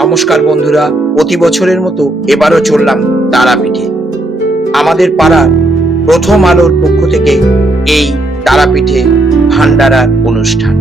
নমস্কার বন্ধুরা, প্রতি বছরের মতো এবারও চললাম তারাপীঠে। আমাদের পাড়ার প্রথম আলোর পক্ষ থেকে এই তারাপীঠে ভান্ডারার অনুষ্ঠান।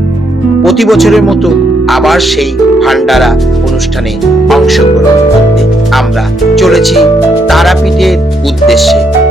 প্রতি বছরের মতো আবার সেই ভান্ডারা অনুষ্ঠানে অংশগ্রহণ করতে আমরা চলেছি তারাপীঠের উদ্দেশ্যে।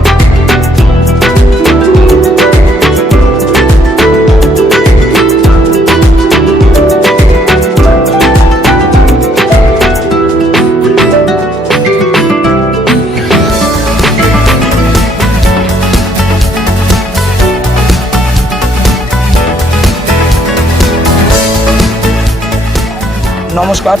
নমস্কার।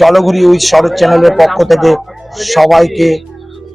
চলঘুরি উইথ শরৎ চ্যানেলের পক্ষ থেকে সবাইকে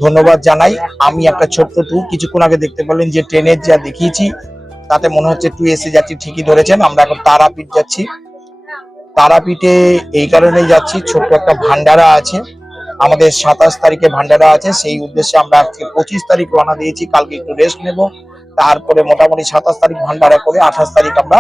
ধন্যবাদ জানাই। আমি একটা ছোট্ট ট্যুর কিছুক্ষণ আগে দেখতে পেলেন যে ট্রেনের যা দেখিয়েছি, তাতে মনে হচ্ছে টু এসে যাচ্ছি, ঠিকই ধরেছেন। আমরা এখন তারাপীঠ যাচ্ছি। তারাপীঠে এই কারণেই যাচ্ছি, ছোট্ট একটা ভান্ডারা আছে। আমাদের সাতাশ তারিখে ভান্ডারা আছে, সেই উদ্দেশ্যে আমরা আজকে পঁচিশ তারিখ রওনা দিয়েছি, কালকে একটু রেস্ট নেব। তারপরে মোটামুটি সাতাশ তারিখ ভান্ডারা করে আঠাশ তারিখ আমরা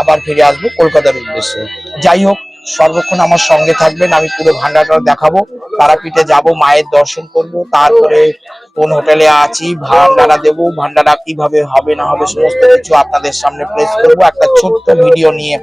আবার ফিরে আসব কলকাতার উদ্দেশ্যে। যাই হোক সর্বক্ষণ আমার সঙ্গে থাকবেন, আমি পুরো ভান্ডারটা দেখাবো, তারাপীঠে যাব, মায়ের দর্শন করব, তারপরে কোন হোটেলে আছি, ভান্ডারা দেব, ভান্ডারা কীভাবে হবে, না হবে, সমস্ত কিছু আপনাদের সামনে প্লেস করব। একটা ছোট্ট ভিডিও নিয়ে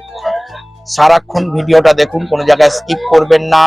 সারাক্ষণ ভিডিওটা দেখুন, কোনো জায়গায় স্কিপ করবেন না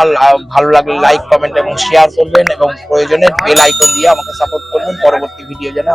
ভালো লাগলে লাইক কমেন্ট এবং শেয়ার করবেন এবং প্রয়োজনে বেল আইকন দিয়ে আমাকে সাপোর্ট করবেন, পরবর্তী ভিডিও যেন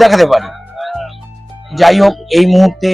দেখাতে পারি। যাই হোক, এই মুহূর্তে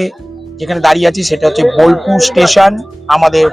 যেখানে দাঁড়িয়ে আছি সেটা হচ্ছে বোলপুর স্টেশন, আমাদের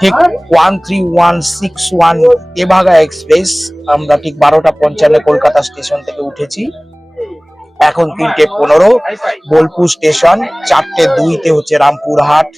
ঠিক one three one six one Tebhaga express. আমরা ঠিক বারোটা পঞ্চান্ন কলকাতা স্টেশন থেকে উঠেছি। এখন তিনটে পনেরো, বোলপুর স্টেশন, চারটে দুইতে হচ্ছে রামপুরহাট।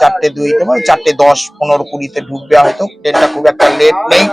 চারটে দুইতে মানে চারটে দশ, পনেরো কুড়িতে ঢুকবে হয়তো। ট্রেনটা খুব একটা লেট নেই।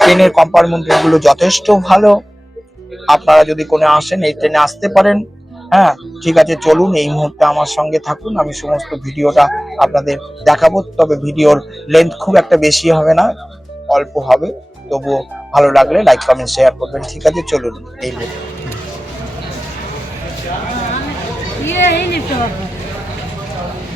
ট্রেনের কম্পার্টমেন্টগুলো যথেষ্ট ভালো। আপনারা যদি কোনো আসেন, এই ট্রেনে আসতে পারেন। হ্যাঁ ঠিক আছে, চলুন, এই মুহূর্তে আমার সঙ্গে থাকুন, আমি সমস্ত ভিডিওটা আপনাদের দেখাবো, তবে ভিডিওর লেন্থ খুব একটা বেশি হবে না, অল্প হবে, তবুও ভালো লাগলে লাইক কমেন্ট শেয়ার করবেন, ঠিক আছে, চলুন, এই মুহূর্তে।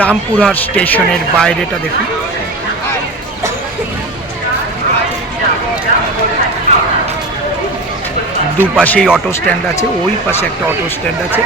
রামপুরহাট স্টেশনের বাইরেটা দেখুন। দুপাশেই অটো স্ট্যান্ড আছে, ওই পাশে একটা অটো স্ট্যান্ড আছে,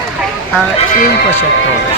আর এই পাশে একটা অটো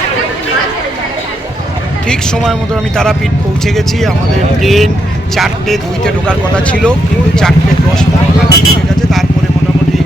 ঠিক সময় মতো আমি তারাপীঠ পৌঁছে গেছি, আমাদের ট্রেন চারটে দুইতে ঢোকার কথা ছিল, কিন্তু চারটে দশ পনেরো গেছে, তারপরে মোটামুটি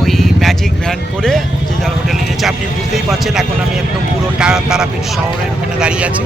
ওই ম্যাজিক ভ্যান করে যে যার হোটেলে নিয়েছে আপনি বুঝতেই পারছেন, এখন আমি একদম পুরো তারাপীঠ শহরের ওখানে দাঁড়িয়ে আছি।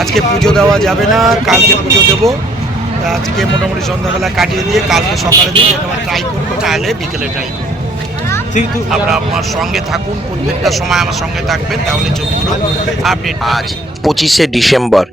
আজকে পুজো দেওয়া যাবে না, কালকে পুজো দেবো। আজকে মোটামুটি সন্ধ্যাবেলা কাটিয়ে দিয়ে কালকে সকালে দিয়ে ট্রাই করব। তাহলে বিকেলে ট্রাই করব আপনারা আমার সঙ্গে থাকুন প্রত্যেকটা সময় আমার সঙ্গে থাকবেন তাহলে ছবিগুলো আপডেট আজ পঁচিশে ডিসেম্বর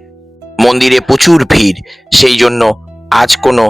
মন্দিরে প্রচুর ভিড় সেই জন্য আজ কোনো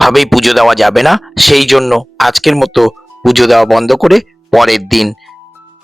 ভাবেই পুজো দেওয়া যাবে না সেই জন্য আজকের মতো পুজো দেওয়া বন্ধ করে পরের দিন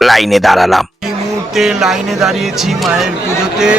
লাইনে দাঁড়ালাম। এই মুহূর্তে লাইনে দাঁড়িয়েছি মায়ের পুজোতে।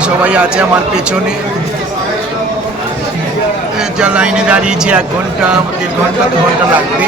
সবাই আছে আমার পেছনে। যা লাইনে দাঁড়িয়েছি, এক ঘণ্টা, দেড় ঘণ্টা, দু ঘণ্টা লাগবে।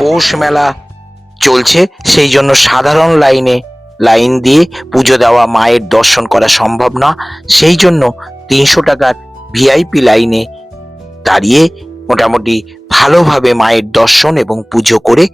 পৌষ মেলা চলছে, সেই জন্য সাধারণ লাইনে লাইন দিয়ে পুজো দেওয়া, মায়ের দর্শন করা সম্ভব না। সেই জন্য তিনশো টাকার ভিআইপি লাইনে দাঁড়িয়ে মোটামুটি ভালোভাবে মায়ের দর্শন এবং পুজো করে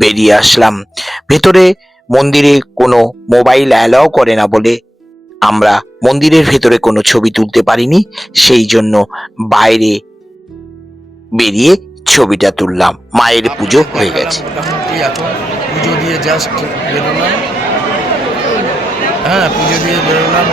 বেরিয়ে আসলাম। ভেতরে মন্দিরে কোনো মোবাইল অ্যালাও করে না বলে আমরা মন্দিরের ভেতরে কোনো ছবি তুলতে পারিনি সেই জন্য বাইরে বেরিয়ে ছবিটা তুললাম। মায়ের পুজো হয়ে গেছে। পুজো দিয়ে জাস্ট বেরোলাম। হ্যাঁ পুজো দিয়ে বেরোলাম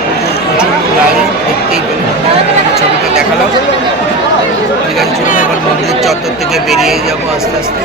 প্রচুর লাইন দেখতেই ছবিটা দেখালাম। ঠিক আছে চলুন এবার মন্দির চত্বর থেকে বেরিয়ে যাব আস্তে আস্তে।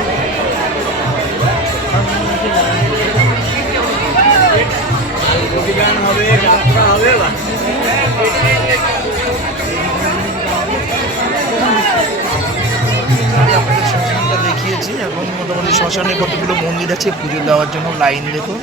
আমি আপনাদের সঙ্গে দেখিয়েছি এখন মোটামুটি শ্মশানে কতগুলো মন্দির আছে, পুজো দেওয়ার জন্য লাইন দেখো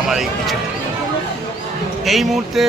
আমার এই পিছনে। এই মুহূর্তে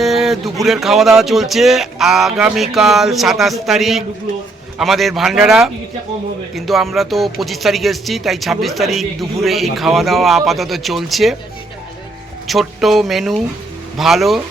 দুপুরের খাওয়া দাওয়া চলছে। আগামীকাল সাতাশ তারিখ আমাদের ভান্ডারা কিন্তু আমরা তো পঁচিশ তারিখ এসেছি, তাই ছাব্বিশ তারিখ দুপুরে এই খাওয়া দাওয়া আপাতত চলছে। ছোট্ট মেনু ভালো,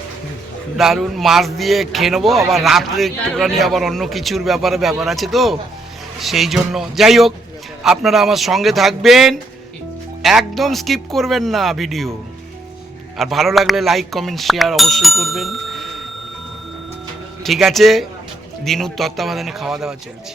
দারুণ, মাছ দিয়ে খেয়ে নেব। আবার রাত্রে একটুখানি আবার অন্য কিছুর ব্যাপারে ব্যাপার আছে তো, সেই জন্য। যাই হোক, আপনারা আমার সঙ্গে থাকবেন। একদম স্কিপ করবেন না ভিডিও আর ভালো লাগলে লাইক কমেন্ট শেয়ার অবশ্যই করবেন। ঠিক আছে, দিনুর তত্ত্বাবধানে খাওয়া দাওয়া চলছে।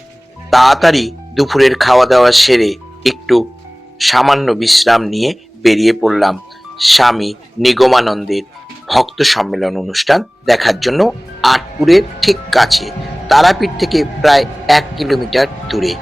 তাড়াতাড়ি দুপুরের খাওয়া দাওয়া সেরে একটু সামান্য বিশ্রাম নিয়ে বেরিয়ে পড়লাম। স্বামী নিগমানন্দের ভক্ত সম্মেলন অনুষ্ঠান দেখার জন্য আটপুরের ঠিক কাছে, তারাপীঠ থেকে প্রায় এক কিলোমিটার দূরে।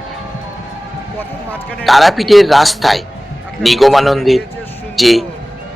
তারাপীঠের রাস্তায় নিগমানন্দের যে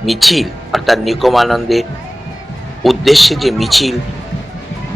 মিছিল, অর্থাৎ নিগমানন্দের উদ্দেশ্যে যে মিছিল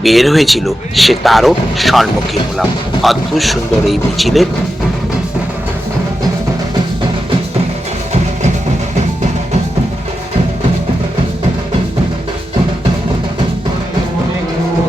বের হয়েছিল, সে তারও সম্মুখীন হলাম। অদ্ভুত সুন্দর এই মিছিলের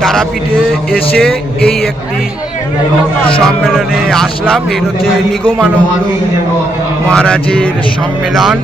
তারাপীঠে এসে এই একটি সম্মেলনে আসলাম। এর হচ্ছে নিগমানন্দ মহারাজের সম্মেলন।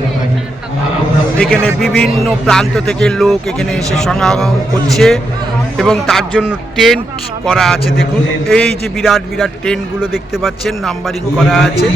এখানে বিভিন্ন প্রান্ত থেকে লোক এখানে এসে সমাগম করছে এবং তার জন্য টেন্ট করা আছে। দেখুন, এই যে বিরাট বিরাট টেন্টগুলো দেখতে পাচ্ছেন, নাম্বারিং করা আছে।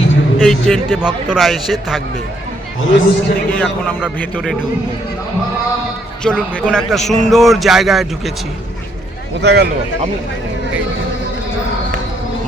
এই টেন্টে ভক্তরা এসে থাকবে। থেকে এখন আমরা ভেতরে ঢুকবো। চলুন এখন একটা সুন্দর জায়গায় ঢুকেছি। কোথায় গেল? আমি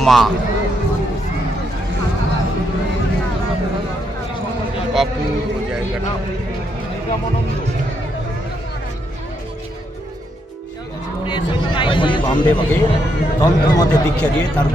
মা। উনি বামদেবকে তন্ত্রমতে দীক্ষা দিয়ে তার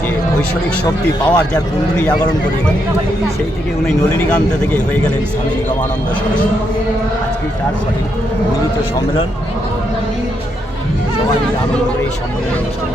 যে ঐশ্বরিক শক্তি, পাওয়ার যার কুণ্ডলী জাগরণ করে সেই থেকে উনি নলিনীকান্ত থেকে হয়ে গেলেন স্বামী নিগমানন্দ সরস্বতী। আজকে তার সঠিক মিলিত সম্মেলন। সবাই মিলে আনন্দ করে এই সম্মেলন অনুষ্ঠান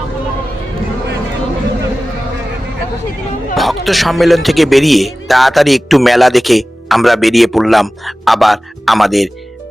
ভক্ত সম্মেলন থেকে বেরিয়ে তাড়াতাড়ি একটু মেলা দেখে আমরা বেরিয়ে পড়লাম। আবার আমাদের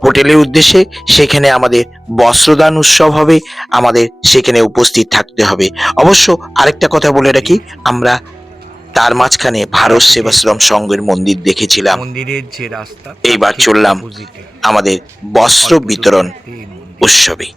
হোটেলের উদ্দেশ্যে সেখানে আমাদের বস্ত্রদান উৎসব হবে। আমাদের সেখানে উপস্থিত থাকতে হবে। অবশ্য আরেকটা কথা বলে রাখি আমরা তার মাঝখানে ভারত সেবাশ্রম সংঘের মন্দির দেখেছিলাম। মন্দিরের যে রাস্তা এইবার চললাম আমাদের বস্ত্র বিতরণ উৎসবে।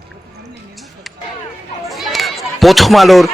প্রথম আলোর।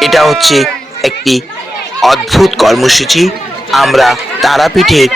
এটা হচ্ছে একটি অদ্ভুত কর্মসূচি। আমরা তারাপীঠের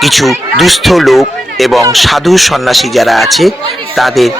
কিছু দুস্থ লোক এবং সাধু সন্ন্যাসী যারা আছে, তাদের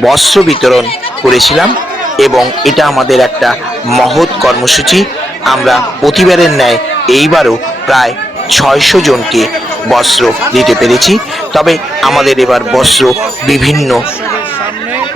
বস্ত্র বিতরণ করেছিলাম এবং এটা আমাদের একটা মহৎ কর্মসূচি। আমরা প্রতিবারের ন্যায় এইবারও প্রায় ছয়শো জনকে বস্ত্র দিতে পেরেছি। তবে আমাদের এবার বস্ত্র বিভিন্ন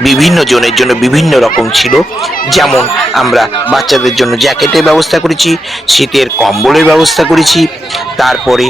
বিভিন্ন জনের জন্য বিভিন্ন রকম ছিল। যেমন আমরা বাচ্চাদের জন্য জ্যাকেটের ব্যবস্থা করেছি, শীতের কম্বলের ব্যবস্থা করেছি, তারপরে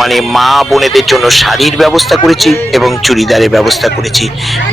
মানে মা বোনেদের জন্য শাড়ির ব্যবস্থা করেছি এবং চুড়িদারের ব্যবস্থা করেছি।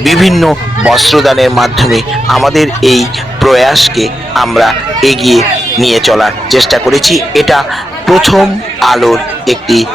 বিভিন্ন বস্ত্রদানের মাধ্যমে আমাদের এই প্রয়াসকে আমরা এগিয়ে নিয়ে চলার চেষ্টা করেছি। এটা প্রথম আলোর একটি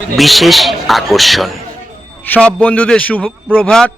বিশেষ আকর্ষণ। সব বন্ধুদের শুভ প্রভাত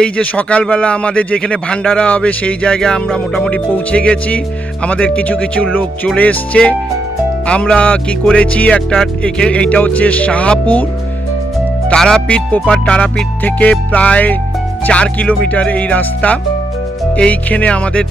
এই যে সকালবেলা আমাদের যেখানে ভান্ডারা হবে, সেই জায়গায় আমরা মোটামুটি পৌঁছে গেছি। আমাদের কিছু কিছু লোক চলে এসছে। আমরা কি করেছি, একটা এইটা হচ্ছে শাহাপুর। তারাপীঠ পোপার তারাপীঠ থেকে প্রায় চার কিলোমিটার এই রাস্তা। এইখানে আমাদের,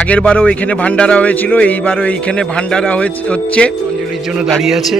আগের বারও এখানে ভান্ডারা হয়েছিল, এইবারও এইখানে ভান্ডারা হচ্ছে। অঞ্জলির জন্য দাঁড়িয়ে আছে।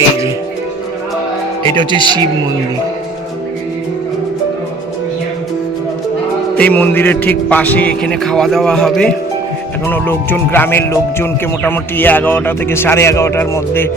এই যে, এটা হচ্ছে শিব মন্দির। এই মন্দিরের ঠিক পাশে এখানে খাওয়া দাওয়া হবে। এখনও লোকজন, গ্রামের লোকজনকে মোটামুটি এগারোটা থেকে সাড়ে এগারোটার মধ্যে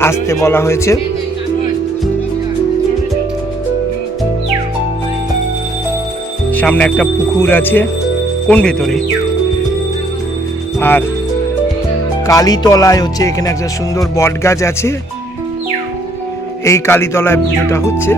আসতে বলা হয়েছে। সামনে একটা পুকুর আছে, কোন ভেতরে? আর কালীতলায় হচ্ছে এখানে একটা সুন্দর বট গাছ আছে। এই কালীতলায় পুজোটা হচ্ছে।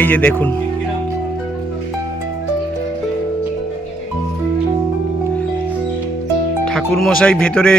এই যে দেখুন ঠাকুর ঠাকুর মশাই ভেতরে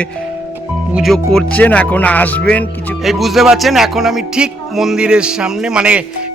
পুজো করছেন, এখন আসবেন, কিছু এই বুঝতে পারছেন, এখন আমি ঠিক মন্দিরের সামনে মানে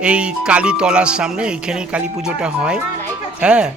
এই কালী তলার সামনে, এইখানেই কালী পুজোটা হয়। হ্যাঁ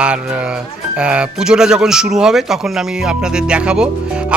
আর পুজোটা যখন শুরু হবে, তখন আমি আপনাদের দেখাবো।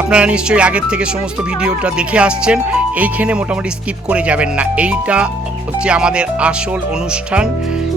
আপনারা নিশ্চয়ই আগের থেকে সমস্ত ভিডিওটা দেখে আসছেন। এইখানে মোটামুটি স্কিপ করে যাবেন না। এইটা হচ্ছে আমাদের আসল অনুষ্ঠান।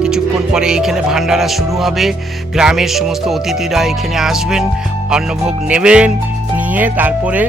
কিছুক্ষণ পরে এইখানে ভান্ডারা শুরু হবে। গ্রামের সমস্ত অতিথিরা এখানে আসবেন অন্নভোগ নেবেন নিয়ে তারপরে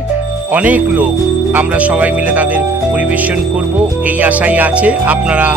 অনেক লোক আমরা সবাই মিলে তাদের পরিবেশন করব। এই আশাই আছে। আপনারা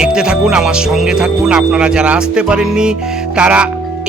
দেখতে থাকুন আমার সঙ্গে থাকুন। আপনারা যারা আসতে পারেননি তারা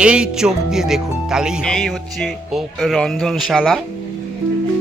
এই চোখ দিয়ে দেখুন তাহলেই এই হচ্ছে ও রন্ধনশালা।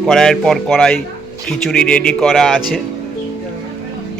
কড়াইয়ের পর কড়াই খিচুড়ি রেডি করা আছে।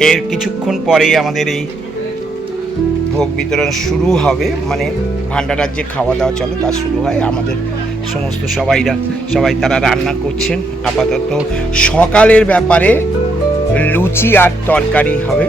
এর কিছুক্ষণ পরেই আমাদের এই ভোগ বিতরণ শুরু হবে মানে ভান্ডারার যে খাওয়া দাওয়া চলে তা শুরু হয়। আমাদের সমস্ত সবাইরা, সবাই তারা রান্না করছেন। আপাতত সকালের ব্যাপারে লুচি আর তরকারি হবে।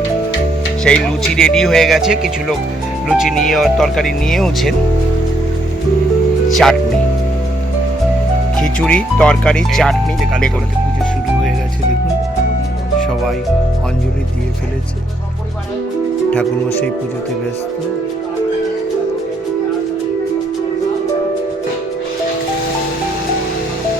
সেই লুচি রেডি হয়ে গেছে। কিছু লোক লুচি নিয়ে তরকারি নিয়েওছেন। চাটনি, খিচুড়ি, তরকারি, চাটনি। বেগুন পুজো শুরু হয়ে গেছে, দেখুন। সবাই অঞ্জলি দিয়ে ফেলেছে। ঠাকুরমশাই পুজোতে ব্যস্ত।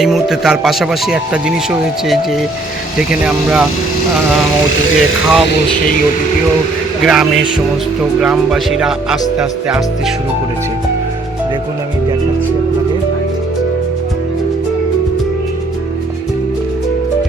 এই মুহূর্তে তার পাশাপাশি একটা জিনিসও হয়েছে যে, যেখানে আমরা অতিথি খাওয়াবো, সেই অতিথিও গ্রামের সমস্ত গ্রামবাসীরা আস্তে আস্তে আসতে শুরু করেছে। দেখুন, আমি দেখাচ্ছি।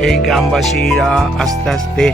এই গ্রামবাসীরা আস্তে আস্তে,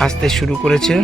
আসতে শুরু করেছে।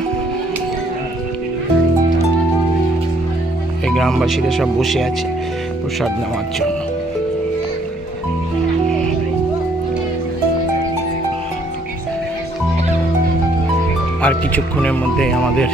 এই গ্রামবাসীরা সব বসে আছে প্রসাদ নেওয়ার জন্য। আর কিছুক্ষণের মধ্যে আমাদের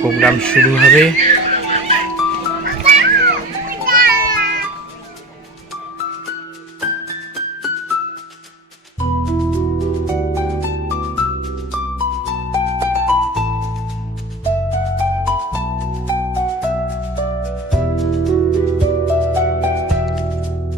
প্রোগ্রাম শুরু হবে।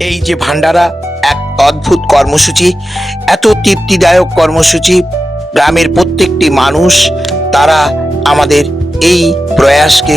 এই যে ভান্ডারা এক অদ্ভুত কর্মসূচি, এত তৃপ্তিদায়ক কর্মসূচি, গ্রামের প্রত্যেকটি মানুষ, তারা আমাদের এই প্রয়াসকে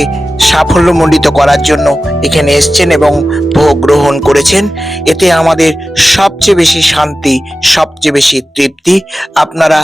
সাফল্যমণ্ডিত করার জন্য এখানে এসছেন এবং ভোগ গ্রহণ করেছেন। এতে আমাদের সবচেয়ে বেশি শান্তি, সবচেয়ে বেশি তৃপ্তি। আপনারা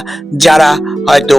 যারা হয়তো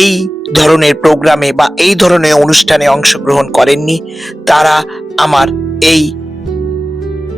এই ধরনের প্রোগ্রামে বা এই ধরনের অনুষ্ঠানে অংশগ্রহণ করেননি, তারা আমার এই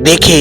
দেখে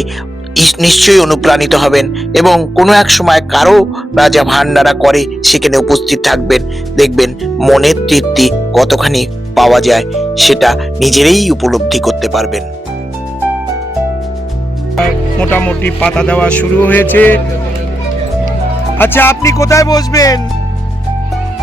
নিশ্চয়ই অনুপ্রাণিত হবেন এবং কোনো এক সময় কারও রাজা ভান্ডারা করে সেখানে উপস্থিত থাকবেন। দেখবেন মনের তৃপ্তি কতখানি পাওয়া যায় সেটা নিজেরাই উপলব্ধি করতে পারবেন। মোটামুটি পাতা দেওয়া শুরু হয়েছে। আচ্ছা আপনি কোথায় বসবেন?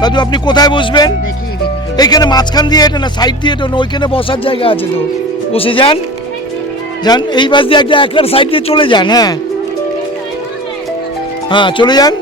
দাদু আপনি কোথায় বসবেন? এইখানে মাঝখান দিয়ে এটা না সাইড দিয়ে এটা না ওইখানে বসার জায়গা আছে তো। বসে যান। যান, এই পাশ দিয়ে একটা একটার সাইড দিয়ে চলে যান হ্যাঁ। হ্যাঁ চলে যান।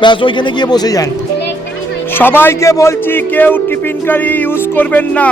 ব্যাস, ওইখানে গিয়ে বসে যান। সবাইকে বলছি, কেউ টিফিন কারি ইউজ করবেন না।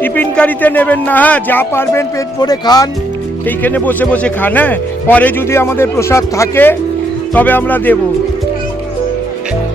টিফিন কারিতে নেবেন না হ্যাঁ যা পারবেন পেট ভরে খান। এইখানে বসে বসে খান হ্যাঁ। পরে যদি আমাদের প্রসাদ থাকে, তবে আমরা দেব।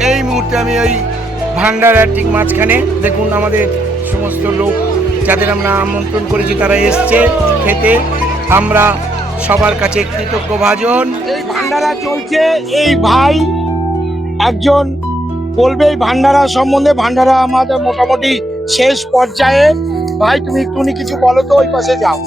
এই মুহূর্তে আমি ওই ভান্ডারার ঠিক মাঝখানে, দেখুন আমাদের সমস্ত লোক যাদের আমরা আমন্ত্রণ করেছি, তারা এসছে খেতে। আমরা সবার কাছে কৃতজ্ঞ ভাজন। এই ভান্ডারা চলছে। এই ভাই একজন বলবে এই ভান্ডারা সম্বন্ধে। ভান্ডারা আমাদের মোটামুটি শেষ পর্যায়ে। ভাই তুমি একটুনি কিছু বলো তো ওই পাশে যাও।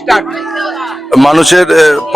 স্টার্ট মানুষের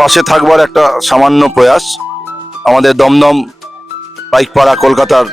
পাশে থাকবার একটা সামান্য প্রয়াস। আমাদের দমদম পাইকপাড়া কলকাতার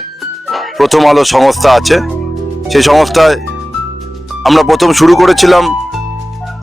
প্রথম আলো সংস্থা আছে। সেই সংস্থায় আমরা প্রথম শুরু করেছিলাম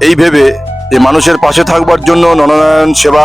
এই ভেবে যে মানুষের পাশে থাকবার জন্য নরনারায়ণ সেবা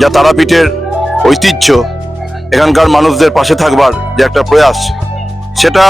যা তারাপীঠের ঐতিহ্য, এখানকার মানুষদের পাশে থাকবার যে একটা প্রয়াস, সেটা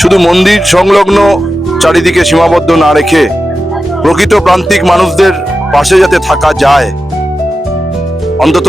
শুধু মন্দির সংলগ্ন চারিদিকে সীমাবদ্ধ না রেখে প্রকৃত প্রান্তিক মানুষদের পাশে যাতে থাকা যায়। অন্তত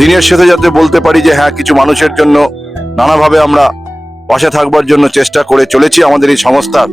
দিনের শেষে যাতে বলতে পারি যে হ্যাঁ কিছু মানুষের জন্য নানাভাবে আমরা পাশে থাকবার জন্য চেষ্টা করে চলেছি আমাদের এই সংস্থার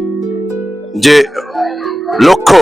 যে লক্ষ্য,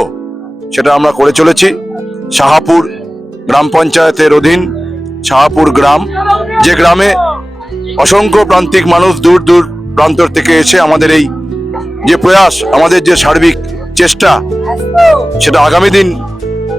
সেটা আমরা করে চলেছি। শাহাপুর গ্রাম পঞ্চায়েতের অধীন শাহাপুর গ্রাম, যে গ্রামে অসংখ্য প্রান্তিক মানুষ দূর দূর প্রান্তর থেকে এসে আমাদের এই যে প্রয়াস, আমাদের যে সার্বিক চেষ্টা, সেটা আগামী দিন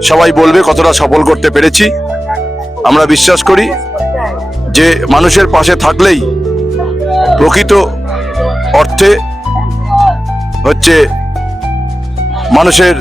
সবাই বলবে কতটা সফল করতে পেরেছি। আমরা বিশ্বাস করি যে মানুষের পাশে থাকলেই প্রকৃত অর্থে হচ্ছে মানুষের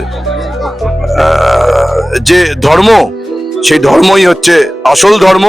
যে ধর্ম, সেই ধর্মই হচ্ছে আসল ধর্ম,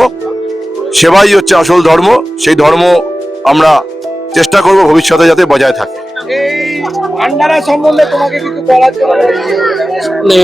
সেবাই হচ্ছে আসল ধর্ম, সেই ধর্ম আমরা চেষ্টা করব ভবিষ্যতে যাতে বজায় থাকে।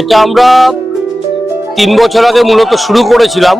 এটা আমরা তিন বছর আগে মূলত শুরু করেছিলাম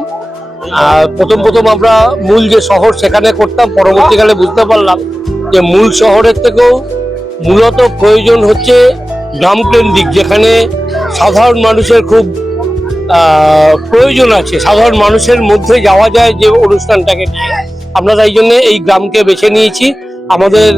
প্রথম প্রথম আমরা মূল যে শহর সেখানে করতাম, পরবর্তীকালে বুঝতে পারলাম যে মূল শহরের থেকেও মূলত প্রয়োজন হচ্ছে গ্রাম কেন্দ্রিক, যেখানে সাধারণ মানুষের খুব প্রয়োজন আছে। সাধারণ মানুষের মধ্যে যাওয়া যায় যে অনুষ্ঠানটাকে নিয়ে। আমরা তাই জন্য এই গ্রামকে বেছে নিয়েছি। আমাদের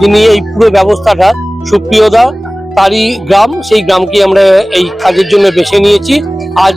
যিনি এই পুরো ব্যবস্থাটা সুপ্রিয়দা তারই গ্রাম, সেই গ্রামকে আমরা এই কাজের জন্য বেছে নিয়েছি। আজ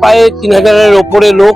প্রায় তিন হাজারের ওপরে লোক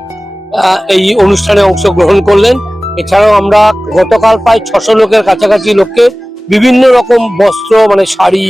এই অনুষ্ঠানে অংশগ্রহণ করলেন। এছাড়াও আমরা গতকাল প্রায় ছশো লোকের কাছাকাছি লোককে বিভিন্ন রকম বস্ত্র মানে শাড়ি,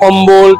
কম্বল,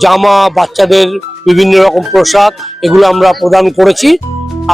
জামা, বাচ্চাদের বিভিন্ন রকম পোশাক এগুলো আমরা প্রদান করেছি।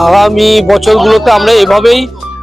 আগামী বছরগুলোতে আমরা এভাবেই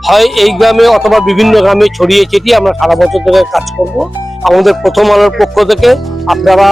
হয় এই গ্রামে অথবা বিভিন্ন গ্রামে ছড়িয়ে ছিটিয়ে আমরা সারা বছর ধরে কাজ করব। আমাদের প্রথম আলোর পক্ষ থেকে আপনারা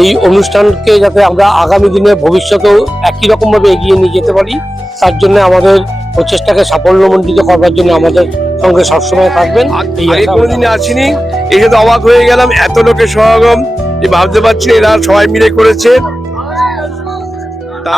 এই অনুষ্ঠানকে যাতে আমরা আগামী দিনে ভবিষ্যতেও একই রকমভাবে এগিয়ে নিয়ে যেতে পারি তার জন্য আমাদের প্রচেষ্টাকে সাফল্যমণ্ডিত করবার জন্য আমাদের সঙ্গে সবসময় থাকবেন। এই কোনোদিন আসিনি এসে তো অবাক হয়ে গেলাম এত লোকের সমাগম যে ভাবতে পারছি এরা সবাই মিলে করেছে।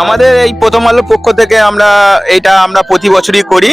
আমাদের এই প্রথম আলোর পক্ষ থেকে আমরা এটা আমরা প্রতি বছরই করি।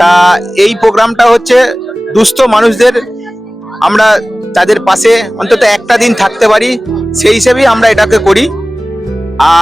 তা এই প্রোগ্রামটা হচ্ছে দুস্থ মানুষদের আমরা তাদের পাশে অন্তত একটা দিন থাকতে পারি সেই হিসেবেই আমরা এটাকে করি।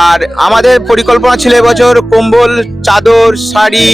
আর আমাদের পরিকল্পনা ছিল এবছর কম্বল, চাদর, শাড়ি,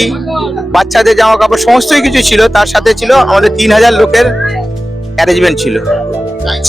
বাচ্চাদের জামা কাপড় সমস্তই কিছু ছিল। তার সাথে ছিল আমাদের তিন হাজার লোকের অ্যারেঞ্জমেন্ট ছিল।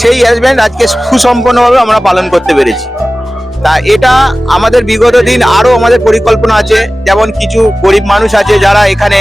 সেই অ্যারেঞ্জমেন্ট আজকে সুসম্পন্নভাবে আমরা পালন করতে পেরেছি। তা এটা আমাদের বিগত দিন আরও আমাদের পরিকল্পনা আছে। যেমন কিছু গরিব মানুষ আছে যারা এখানে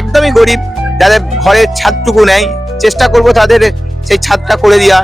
একদমই গরিব, যাদের ঘরের ছাদটুকু নেয় চেষ্টা করব তাদের সেই ছাদটা করে দেওয়া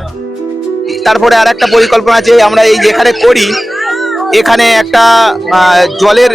তারপরে আর একটা পরিকল্পনা আছে আমরা এই যেখানে করি, এখানে একটা জলের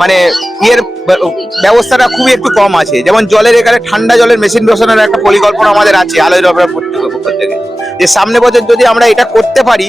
মানে ইয়ের ব্যবস্থাটা খুবই একটু কম আছে। যেমন জলের এখানে ঠান্ডা জলের মেশিন বসানোর একটা পরিকল্পনা আমাদের আছে আলোয় রবের পক্ষ থেকে। যে সামনে বছর যদি আমরা এটা করতে পারি,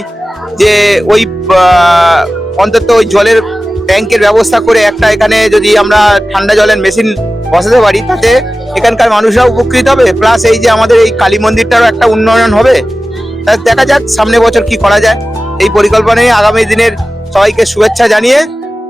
যে ওই অন্তত ওই জলের ট্যাঙ্কের ব্যবস্থা করে একটা এখানে যদি আমরা ঠান্ডা জলের মেশিন বসাতে পারি, তাতে এখানকার মানুষরা উপকৃত হবে। প্লাস এই যে আমাদের এই কালী মন্দিরটারও একটা উন্নয়ন হবে। দেখা যাক সামনে বছর কি করা যায়। এই পরিকল্পনায় আগামী দিনের সবাইকে শুভেচ্ছা জানিয়ে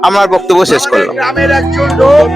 আমার বক্তব্য শেষ করলাম। গ্রামের একজন লোক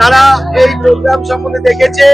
তারা এই প্রোগ্রাম সম্বন্ধে দেখেছে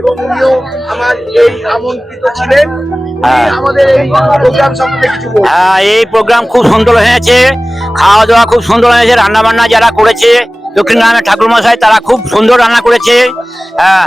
এবং উনিও আমার এই আমন্ত্রিত ছিলেন। আমাদের এই প্রোগ্রাম সম্বন্ধে কিছু হ্যাঁ, এই প্রোগ্রাম খুব সুন্দর হয়েছে। খাওয়া দাওয়া খুব সুন্দর হয়েছে রান্না বান্না যারা করেছে দক্ষিণ গ্রামের ঠাকুর মশাই তারা খুব সুন্দর রান্না করেছে। হ্যাঁ,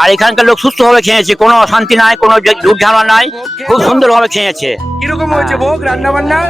আর এখানকার লোক সুস্থভাবে খেয়েছে কোনো অশান্তি নাই কোনো যে- ঝুট ঝামেলা নাই খুব সুন্দরভাবে খেয়েছে। কীরকম হয়েছে ভোগ রান্না বান্না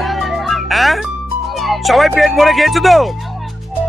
হ্যাঁ? সবাই পেট ভরে খেয়েছো তো?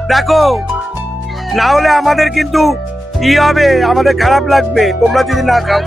দেখো না হলে আমাদের কিন্তু ই হবে আমাদের খারাপ লাগবে তোমরা যদি না খাও।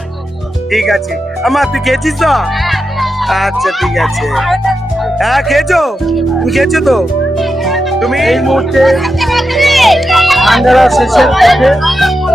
ঠিক আছে। আমার তুই খেয়েছিস তো? আচ্ছা ঠিক আছে। হ্যাঁ খেয়েছো? তুমি খেয়েছো তো? তুমি? এই মুহূর্তে ভান্ডারা শেষের পথে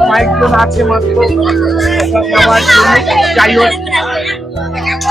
কয়েকজন আছে মাত্র। জন্য যাই হোক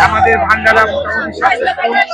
আমাদের ভান্ডারা মোটামুটি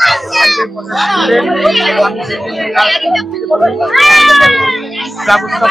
ব্যবস্থা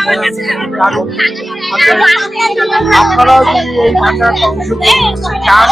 আপনারাও যদি এই ভান্ডার অংশগ্রহণ চান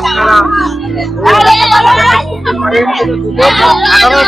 আপনারা আঠারো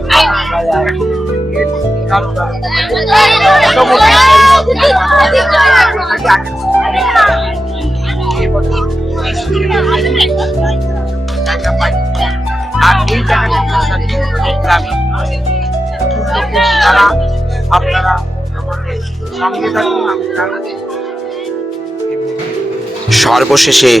সর্বশেষে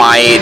মায়ের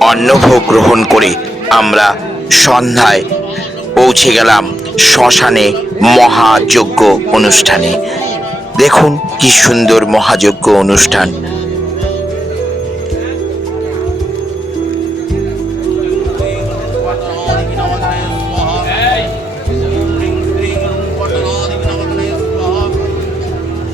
অন্নভোগ গ্রহণ করে আমরা সন্ধ্যায় পৌঁছে গেলাম। শ্মশানে মহাযজ্ঞ অনুষ্ঠানে। দেখুন কি সুন্দর মহাযজ্ঞ অনুষ্ঠান।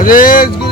যজ্ঞ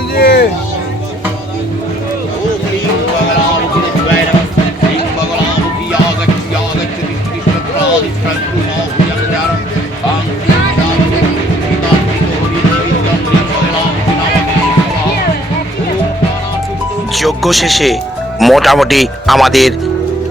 শেষে মোটামুটি আমাদের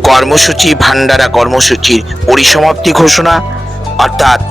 কর্মসূচি, ভান্ডারা কর্মসূচির পরিসমাপ্তি ঘোষণা। অর্থাৎ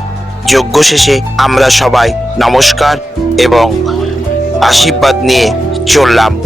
যজ্ঞ শেষে আমরা সবাই নমস্কার এবং আশীর্বাদ নিয়ে চললাম।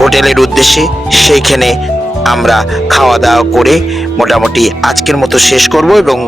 হোটেলের উদ্দেশ্যে সেইখানে আমরা খাওয়া দাওয়া করে মোটামুটি আজকের মতো শেষ করব এবং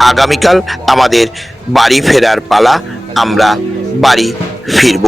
আগামীকাল আমাদের বাড়ি ফেরার পালা আমরা বাড়ি ফিরব।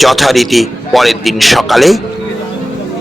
যথারীতি পরের দিন সকালে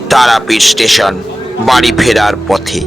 তারাপীঠ স্টেশন বাড়ি ফেরার পথে।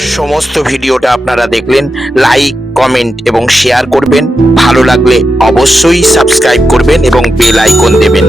সমস্ত ভিডিওটা আপনারা দেখলেন। লাইক কমেন্ট এবং শেয়ার করবেন। ভালো লাগলে অবশ্যই সাবস্ক্রাইব করবেন এবং বেল আইকন দেবেন।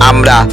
আমরা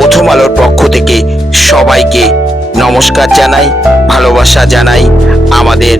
প্রথম আলোর পক্ষ থেকে সবাইকে নমস্কার জানাই, ভালোবাসা জানাই। আমাদের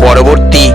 পরবর্তী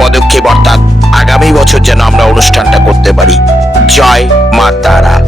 পদক্ষেপ অর্থাৎ আগামী বছর যেন আমরা অনুষ্ঠানটা করতে পারি। জয় মা তারা।